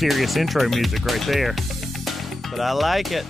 serious intro music right there. But I like it.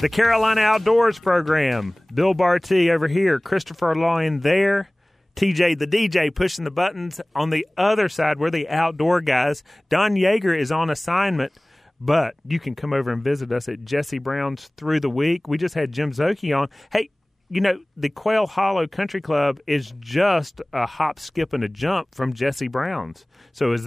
the Carolina Outdoors program. Bill Barty over here, Christopher Loyan there. TJ the DJ pushing the buttons on the other side. We're the outdoor guys. Don Yeager is on assignment, but you can come over and visit us at Jesse Brown's through the week. We just had Jim Szoke on. Hey, you know, the Quail Hollow Country Club is just a hop, skip, and a jump from Jesse Brown's. So as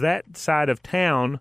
that side of town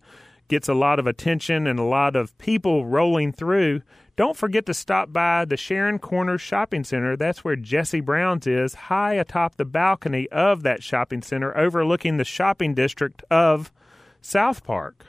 gets a lot of attention and a lot of people rolling through, don't forget to stop by the Sharon Corners Shopping Center. That's where Jesse Brown's is, high atop the balcony of that shopping center, overlooking the shopping district of South Park.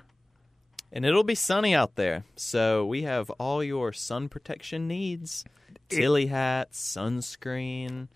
And it'll be sunny out there, so we have all your sun protection needs: Tilley hats, sunscreen.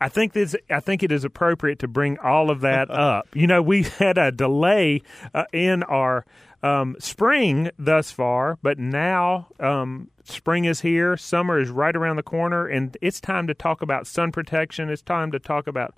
I think this. I think it is appropriate to bring all of that up. You know, we had a delay uh, in our um, spring thus far, but now um, spring is here. Summer is right around the corner, and it's time to talk about sun protection. It's time to talk about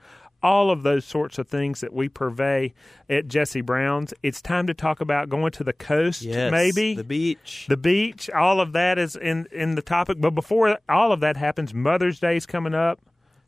all of those sorts of things that we purvey at Jesse Brown's. It's time to talk about going to the coast, yes, maybe the beach. The beach. All of that is in in the topic. But before all of that happens, Mother's Day is coming up.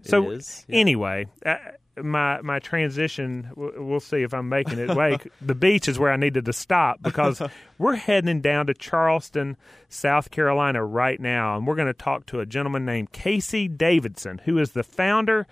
So yeah. anyway, uh, my my transition. We'll see if I'm making it. Like the beach is where I needed to stop because we're heading down to Charleston, South Carolina right now, and we're going to talk to a gentleman named Casey Davidson, who is the founder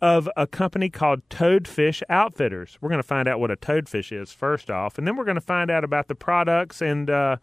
of a company called Toadfish Outfitters. We're going to find out what a toadfish is first off, and then we're going to find out about the products and. Uh,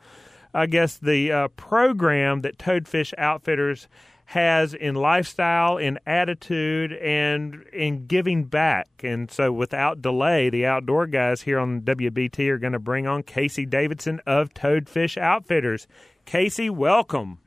I guess the uh, program that Toadfish Outfitters has in lifestyle, in attitude, and in giving back. And so, without delay, the outdoor guys here on WBT are going to bring on Casey Davidson of Toadfish Outfitters. Casey, welcome.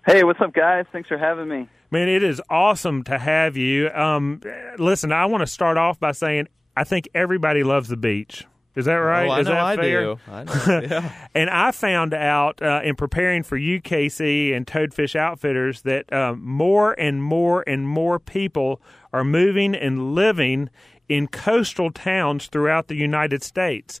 Hey, what's up, guys? Thanks for having me. Man, it is awesome to have you. Um, listen, I want to start off by saying I think everybody loves the beach. Is that right? Oh, I Is know that I fair? do. I know, yeah. and I found out uh, in preparing for UKC and Toadfish Outfitters that um, more and more and more people are moving and living in coastal towns throughout the United States.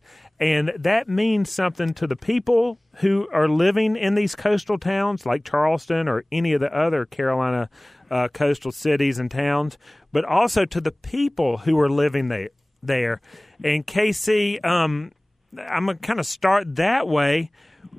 And that means something to the people who are living in these coastal towns, like Charleston or any of the other Carolina uh, coastal cities and towns, but also to the people who are living there. There, and Casey, um, I'm gonna kind of start that way.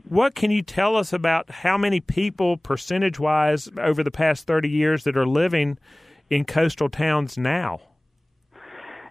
What can you tell us about how many people, percentage wise, over the past 30 years that are living in coastal towns now?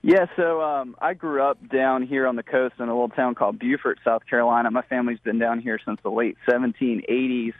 Yeah, so um, I grew up down here on the coast in a little town called Beaufort, South Carolina. My family's been down here since the late 1780s.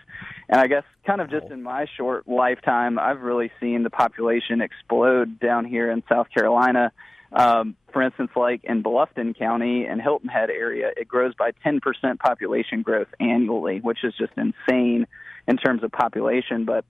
And I guess kind of just in my short lifetime, I've really seen the population explode down here in South Carolina. Um, for instance, like in Bluffton County and Hilton Head area, it grows by 10% population growth annually, which is just insane in terms of population. But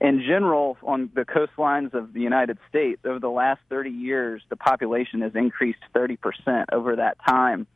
in general, on the coastlines of the United States, over the last 30 years, the population has increased 30% over that time,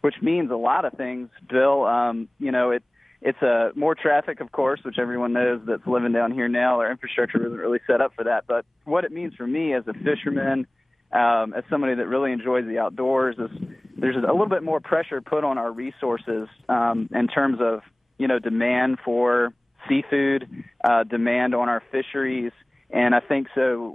which means a lot of things. Bill, um, you know, it it's a uh, more traffic, of course, which everyone knows that's living down here now. Our infrastructure isn't really set up for that. But what it means for me as a fisherman, um, as somebody that really enjoys the outdoors, is there's a little bit more pressure put on our resources um, in terms of you know demand for seafood, uh, demand on our fisheries, and I think so.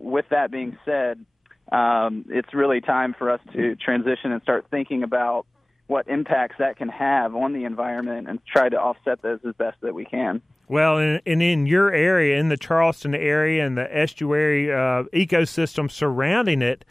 With that being said, um, it's really time for us to transition and start thinking about what impacts that can have on the environment and try to offset those as best that we can. Well, and, in your area, in the Charleston area and the estuary uh, ecosystem surrounding it,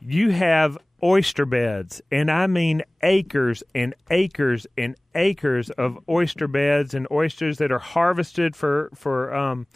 you have oyster beds, and I mean acres and acres and acres of oyster beds and oysters that are harvested for for um,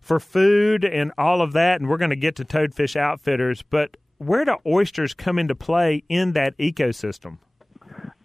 for food and all of that. And we're going to get to Toadfish Outfitters, but where do oysters come into play in that ecosystem?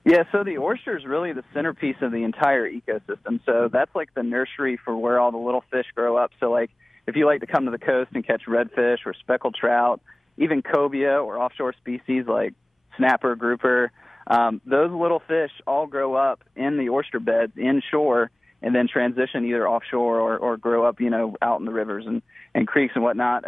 Yeah, so the oyster is really the centerpiece of the entire ecosystem. So that's like the nursery for where all the little fish grow up. So like if you like to come to the coast and catch redfish or speckled trout, even cobia or offshore species like snapper, grouper, um, those little fish all grow up in the oyster beds inshore and then transition either offshore or, or grow up, you know, out in the rivers and, and creeks and whatnot.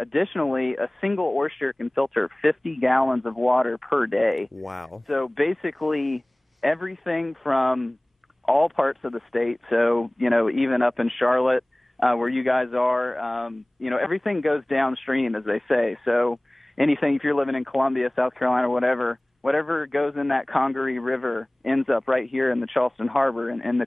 Additionally, a single oyster can filter 50 gallons of water per day. Wow. So basically, everything from all parts of the state. So, you know, even up in Charlotte, uh, where you guys are, um, you know, everything goes downstream, as they say. So, anything, if you're living in Columbia, South Carolina, whatever, whatever goes in that Congaree River ends up right here in the Charleston Harbor and in the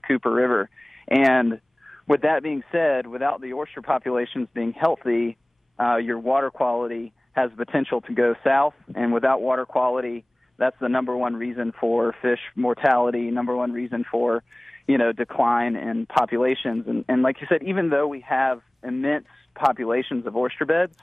Cooper River. And with that being said, without the oyster populations being healthy, uh, your water quality has potential to go south. And without water quality, that's the number one reason for fish mortality, number one reason for, you know, decline in populations. And, and like you said, even though we have immense populations of oyster beds,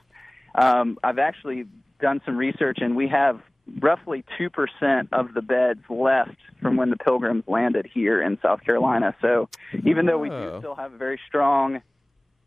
um, I've actually done some research, and we have roughly 2% of the beds left from when the pilgrims landed here in South Carolina. So even though we do still have a very strong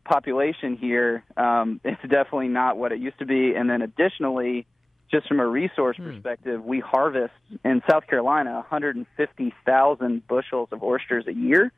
population here, um, it's definitely not what it used to be. And then additionally, just from a resource hmm. perspective, we harvest in South Carolina 150,000 bushels of oysters a year,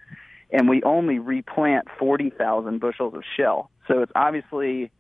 and we only replant 40,000 bushels of shell. So it's obviously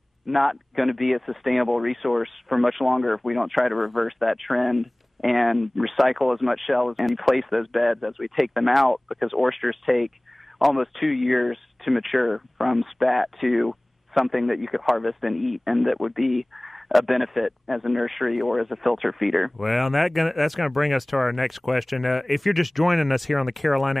not going to be a sustainable resource for much longer if we don't try to reverse that trend and recycle as much shell and replace those beds as we take them out because oysters take almost two years to mature from spat to something that you could harvest and eat and that would be a benefit as a nursery or as a filter feeder. Well, that gonna, that's going to bring us to our next question. Uh, if you're just joining us here on the Carolina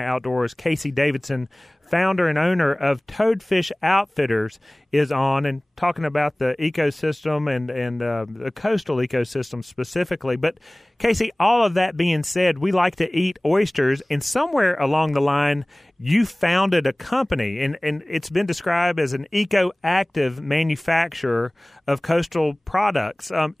Outdoors, Casey Davidson founder and owner of Toadfish Outfitters, is on and talking about the ecosystem and and uh, the coastal ecosystem specifically. But Casey, all of that being said, we like to eat oysters, and somewhere along the line, you founded a company, and and it's been described as an eco-active manufacturer of coastal products. Um,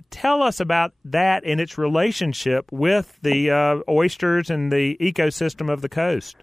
tell us about that and its relationship with the uh, oysters and the ecosystem of the coast.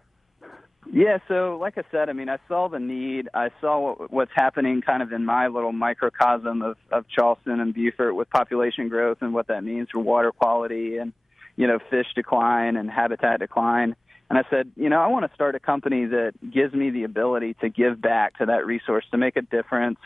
Yeah, so like I said, I mean, I saw the need. I saw what, what's happening kind of in my little microcosm of, of Charleston and Beaufort with population growth and what that means for water quality and, you know, fish decline and habitat decline. And I said, you know, I want to start a company that gives me the ability to give back to that resource, to make a difference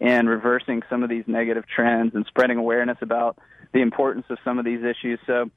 in reversing some of these negative trends and spreading awareness about the importance of some of these issues. So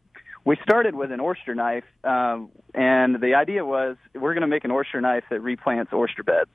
we started with an oyster knife, um, and the idea was we're going to make an oyster knife that replants oyster beds.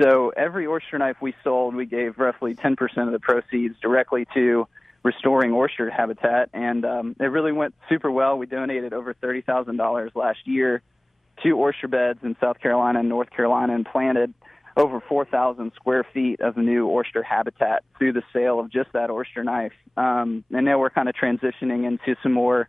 So every oyster knife we sold, we gave roughly 10% of the proceeds directly to restoring oyster habitat, and um, it really went super well. We donated over $30,000 last year to oyster beds in South Carolina and North Carolina, and planted over 4,000 square feet of new oyster habitat through the sale of just that oyster knife. Um, and now we're kind of transitioning into some more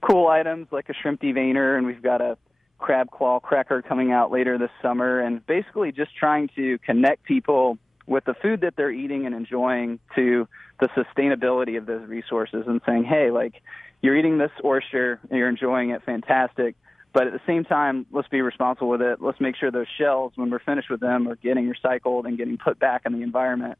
cool items like a shrimp deveiner, and we've got a crab claw cracker coming out later this summer, and basically just trying to connect people with the food that they're eating and enjoying to the sustainability of those resources and saying, hey, like you're eating this oyster and you're enjoying it, fantastic. But at the same time, let's be responsible with it. Let's make sure those shells, when we're finished with them, are getting recycled and getting put back in the environment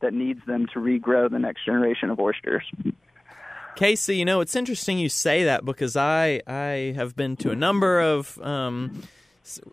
that needs them to regrow the next generation of oysters. Casey, you know it's interesting you say that because I I have been to a number of um,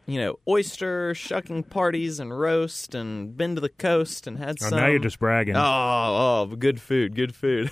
you know oyster shucking parties and roast and been to the coast and had oh, some. Now you're just bragging. Oh, oh, good food, good food.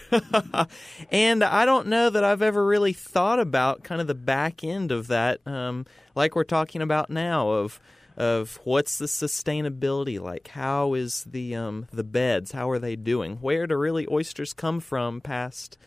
and I don't know that I've ever really thought about kind of the back end of that, um, like we're talking about now of of what's the sustainability like? How is the um, the beds? How are they doing? Where do really oysters come from past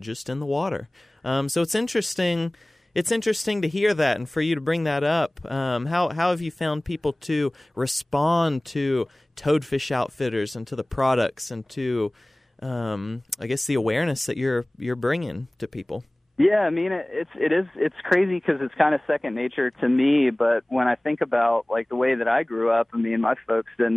just in the water. Um, so it's interesting. It's interesting to hear that and for you to bring that up. Um, how how have you found people to respond to Toadfish Outfitters and to the products and to, um, I guess, the awareness that you're you're bringing to people? Yeah, I mean it, it's it is it's crazy because it's kind of second nature to me. But when I think about like the way that I grew up, I mean my folks didn't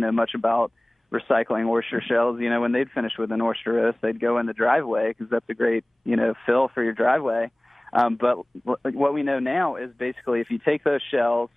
know much about recycling oyster shells. You know, when they'd finish with an oyster roast, they'd go in the driveway because that's a great, you know, fill for your driveway. Um, but what we know now is basically if you take those shells,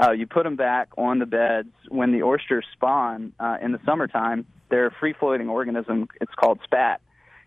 uh, you put them back on the beds when the oysters spawn uh, in the summertime. They're a free floating organism. It's called spat.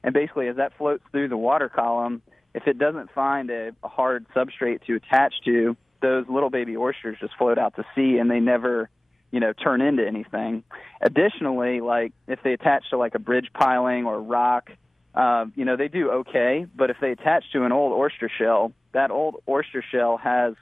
And basically, as that floats through the water column, if it doesn't find a, a hard substrate to attach to, those little baby oysters just float out to sea and they never you know turn into anything additionally like if they attach to like a bridge piling or rock uh, you know, they do okay. But if they attach to an old oyster shell, that old oyster shell has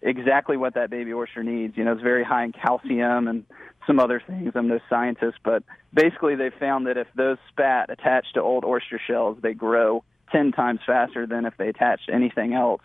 exactly what that baby oyster needs. You know, it's very high in calcium and some other things. I'm no scientist, but basically they found that if those spat attach to old oyster shells, they grow 10 times faster than if they attach to anything else.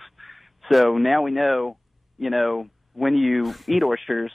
So now we know, you know, when you eat oysters,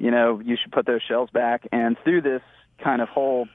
you know, you should put those shells back. And through this kind of whole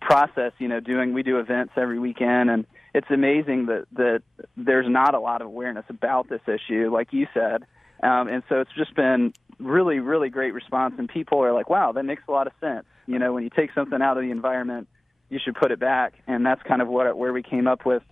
process, you know, doing we do events every weekend and it's amazing that that there's not a lot of awareness about this issue, like you said. Um, and so it's just been really, really great response, and people are like, "Wow, that makes a lot of sense." You know, when you take something out of the environment, you should put it back, and that's kind of what where we came up with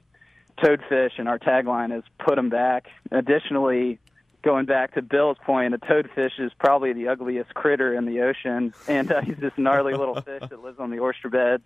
toadfish, and our tagline is "Put them back." Additionally, going back to Bill's point, a toadfish is probably the ugliest critter in the ocean, and uh, he's this gnarly little fish that lives on the oyster beds.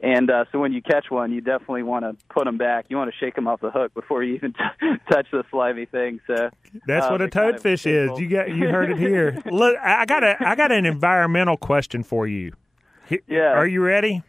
And uh, so when you catch one, you definitely want to put them back. You want to shake them off the hook before you even t- touch the slimy thing. So that's uh, what a toadfish kind of is. You got you heard it here. Look, I got a I got an environmental question for you. Yeah. Are you ready?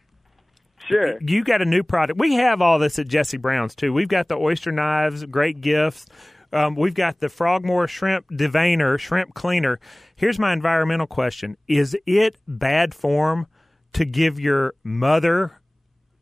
Sure. You got a new product. We have all this at Jesse Brown's too. We've got the oyster knives, great gifts. Um, we've got the Frogmore Shrimp Deveiner, shrimp cleaner. Here's my environmental question: Is it bad form to give your mother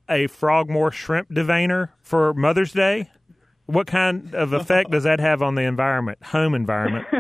a Frogmore Shrimp Deveiner for Mother's Day? What kind of effect does that have on the environment, home environment?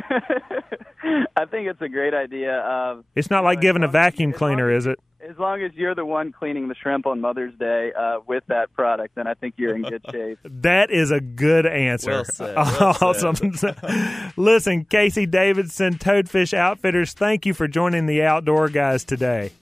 I think it's a great idea. Um, It's not like giving a as long as- vacuum cleaner, is it? As long as you're the one cleaning the shrimp on Mother's Day uh, with that product, then I think you're in good shape. That is a good answer. Well said, well awesome. Listen, Casey Davidson, Toadfish Outfitters, thank you for joining the outdoor guys today.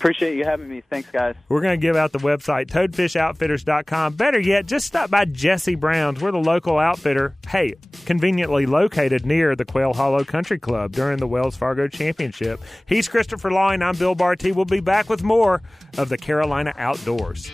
Appreciate you having me. Thanks, guys. We're going to give out the website, toadfishoutfitters.com. Better yet, just stop by Jesse Brown's. We're the local outfitter. Hey, conveniently located near the Quail Hollow Country Club during the Wells Fargo Championship. He's Christopher Line. I'm Bill Barty. We'll be back with more of the Carolina Outdoors.